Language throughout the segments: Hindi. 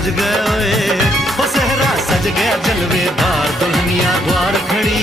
सज गए। ओ सहरा सज गया, जलवे बार दुनिया द्वार खड़ी।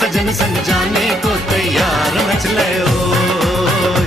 सजन संग जाने को तैयार मच